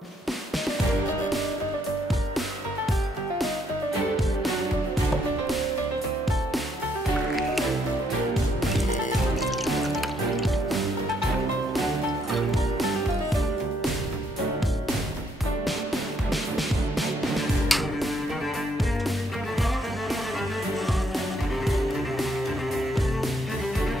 you